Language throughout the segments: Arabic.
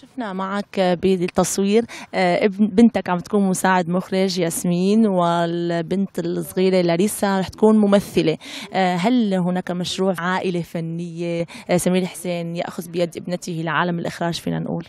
شفنا معك بالتصوير آه، بنتك عم تكون مساعد مخرج ياسمين والبنت الصغيرة لاريسا رح تكون ممثلة. آه، هل هناك مشروع عائلة فنية؟ آه، سمير حسين يأخذ بيد ابنته لعالم الإخراج فينا نقول.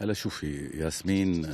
هلا شوفي ياسمين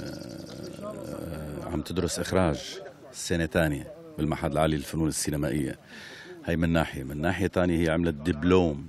عم تدرس إخراج سنة ثانية بالمعهد العالي للفنون السينمائية. هي من ناحية من ناحية ثانية هي عملت دبلوم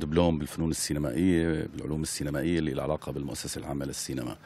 دبلوم بالفنون السينمائية بالعلوم السينمائية اللي لها علاقة بالمؤسسة العامة للسينما.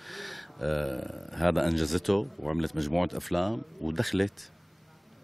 آه، هذا أنجزته وعملت مجموعة أفلام ودخلت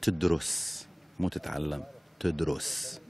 تدرس مو تتعلم تدرس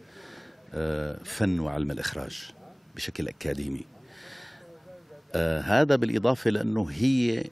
آه، فن وعلم الإخراج بشكل أكاديمي. آه، هذا بالإضافة لأنه هي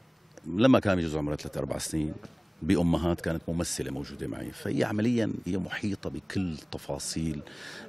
لما كان يجوز عمرها ثلاث أربع سنين بأمهات كانت ممثلة موجودة معي. فهي عمليا هي محيطة بكل تفاصيل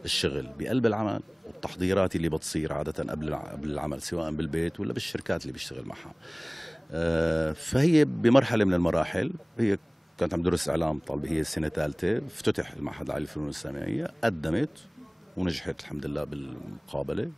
الشغل بقلب العمل والتحضيرات اللي بتصير عادة قبل قبل العمل سواء بالبيت ولا بالشركات اللي بيشتغل معها. آه، فهي بمرحلة من المراحل هي كانت عم تدرس إعلام طالبة هي سنة ثالثة افتتح المعهد العالي للفنون السينمائية قدمت ونجحت الحمد لله بالمقابلة.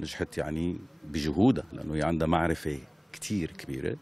نجحت يعني بجهودها لأنه هي عندها معرفة كتير كبيرة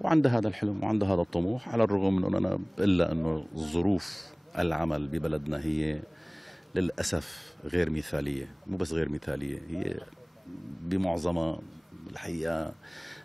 وعندها هذا الحلم وعندها هذا الطموح على الرغم من أنه أنا إلا أنه ظروف العمل ببلدنا هي للأسف غير مثالية مو بس غير مثالية هي بمعظمها الحقيقة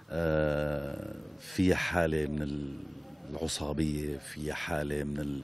آه، فيها حالة من العصابية فيها حالة من ال-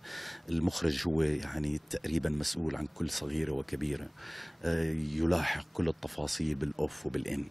المخرج هو يعني تقريبا مسؤول عن كل صغيرة وكبيرة آه، يلاحق كل التفاصيل بالأوف وبالإن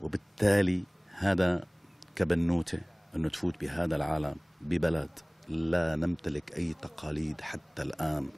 وبالتالي هذا كبنوتة أنه تفوت بهذا العالم ببلد لا نمتلك أي تقاليد حتى الآن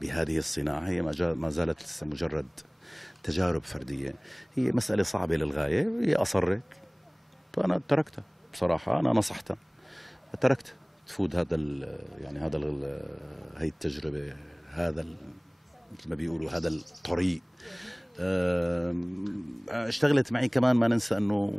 بهذه الصناعة. هي ما زالت لسه مجرد تجارب فردية. هي مسألة صعبة للغاية. هي أصرت. فأنا تركتها بصراحة. أنا نصحتها. تركت تفوت هذا ال- يعني هذا ال- هي التجربة هذا مثل ما بيقولوا هذا الطريق. اشتغلت معي كمان. ما ننسى أنه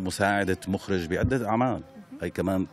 مساعدة مخرج بعدة أعمال. هي كمان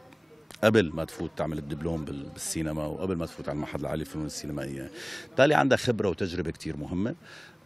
قبل ما تفوت تعمل الدبلوم بال- بالسينما وقبل ما تفوت على المعهد العالي للفنون السينمائية. بالتالي عندها خبرة وتجربة كتير مهمة.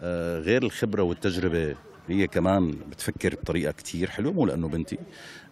آه، غير الخبرة والتجربة هي كمان بتفكر بطريقة كتير حلوة مو لأنه بنتي.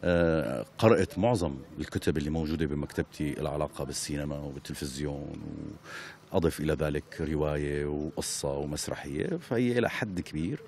آه، قرأت معظم الكتب اللي موجودة بمكتبتي العلاقة بالسينما وبالتلفزيون أضف إلى ذلك رواية وقصة ومسرحية فهي إلى حد كبير.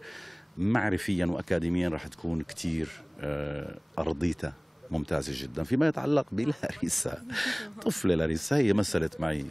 معرفيا وأكاديميا راح تكون كتير آه، أرضيتها. ممتازة جدا. فيما يتعلق بلاريسا. طفلة لاريسا. هي مثلت معي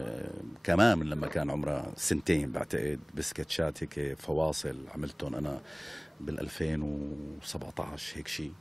آه، كمان لما كان عمرها سنتين. بعتقد بسكتشات هيك فواصل. عملتهم أنا بال 2017 هيك شيء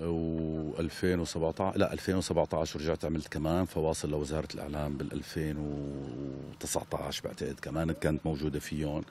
آه و 2017 لا 2017 ورجعت عملت كمان فواصل لوزارة الإعلام بال 2019 بعتقد كمان كانت موجودة فيهم.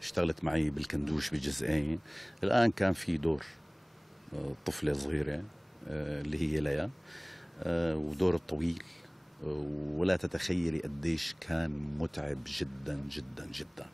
اشتغلت معي بالكندوش بجزئين. الآن كان في دور آه، طفلة صغيرة آه، اللي هي ليا آه، ودور الطويل ولا تتخيلي قديش كان متعب جدا جدا جدا.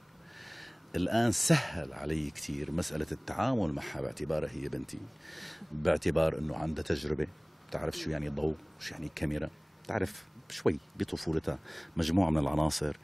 الآن سهل علي كثير مسألة التعامل معها باعتبارها هي بنتي باعتبار أنه عندها تجربة بتعرف شو يعني ضوء شو يعني كاميرا بتعرف شوي بطفولتها مجموعة من العناصر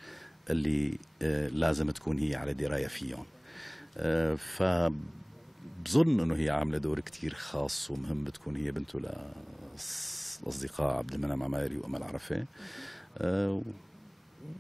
اللي آه، لازم تكون هي على دراية فيهم. آه، فبظن أنه هي عاملة دور كتير خاص ومهم بتكون هي بنته لأصدقاء عبد المنعم عماري وأمل عرفة. آه،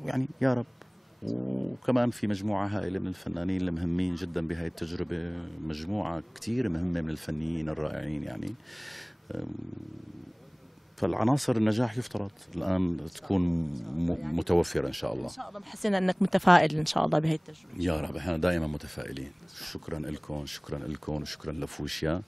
ويعني يا رب وكمان في مجموعة هائلة من الفنانين المهمين جدا بهاي التجربة مجموعة كتير مهمة من الفنيين الرائعين يعني. فالعناصر النجاح يفترض الآن تكون م- متوفرة إن شاء الله. إن شاء الله حسينا أنك متفائل إن شاء الله بهي التجربة. يا رب إحنا دائما متفائلين. شكرا لكم شكرا لكم وشكرا لفوشيا.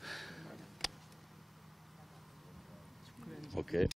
أوكي.